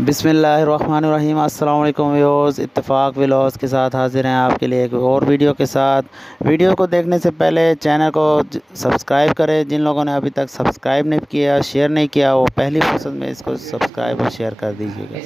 बिसमीम अल्लाम व्यूज़ इत्तेफाक व्लॉग्स के साथ हाजिर हैं आपके लिए एक और वीडियो के साथ। वीडियो को देखने से पहले चैनल को सब्सक्राइब करें। जिन लोगों ने अभी तक सब्सक्राइब नहीं किया, शेयर नहीं किया, वो पहली फुर्सत में इसको सब्सक्राइब और शेयर कर दीजिएगा।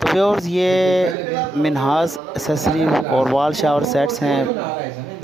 तो व्यूर्स ये मिनहास एसेसरी और वाल शावर सेट्स हैं।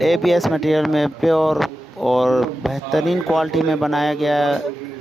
ए मटीरियल में प्योर और बेहतरीन क्वालिटी में बनाया गया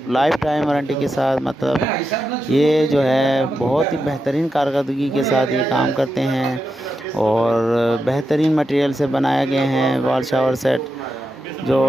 लाइफ टाइम वारंटी के साथ मतलब ये जो है बहुत ही बेहतरीन कारकर्दगी के साथ ये काम करते हैं और बेहतरीन मटेरियल से बनाए गए हैं वॉल शावर सेट जो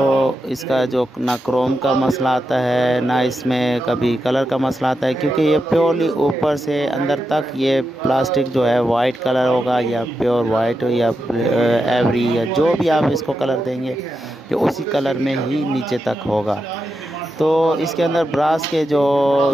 इसका जो ना क्रोम का मसला आता है, ना इसमें कभी कलर का मसला आता है, क्योंकि ये प्योरली ऊपर से अंदर तक ये प्लास्टिक जो है वाइट कलर होगा या प्योर वाइट हो या एवरी या जो भी आप इसको कलर देंगे, ये उसी कलर में ही नीचे तक होगा। तो इसके अंदर ब्रास के जो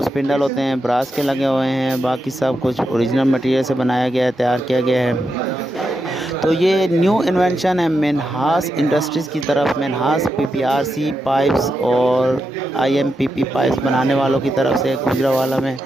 स्पिंडल होते हैं, ब्रास के लगे हुए हैं, बाकी सब कुछ ओरिजिनल मटेरियल से बनाया गया है, तैयार किया गया है। तो ये न्यू इन्वेंशन है मेनहास इंडस्ट्रीज़ की तरफ़, मेनहास पीपीआरसी पाइप्स और आईएमपीपी पाइप्स बनाने वालों की तरफ़ से गुजरावाला में।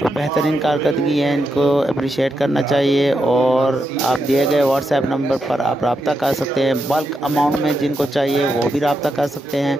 तो बेहतरीन कारकर्दगी है, इनको अप्रिशिएट करना चाहिए और आप दिए गए व्हाट्सएप नंबर पर आप रबता कर सकते हैं। बल्क अमाउंट में जिनको चाहिए वो भी रबता कर सकते हैं।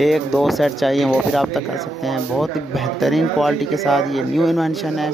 एक, दो सेट चाहिए वो भी रबता कर सकते हैं। बहुत ही बेहतरीन क्वालिटी के साथ ये न्यू इन्वेंशन है।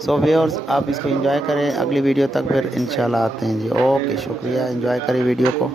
सो व्यूअर्स आप इसको इंजॉय करें। अगली वीडियो तक फिर इंशाल्लाह आते हैं जी। ओके शुक्रिया एंजॉय करें वीडियो को।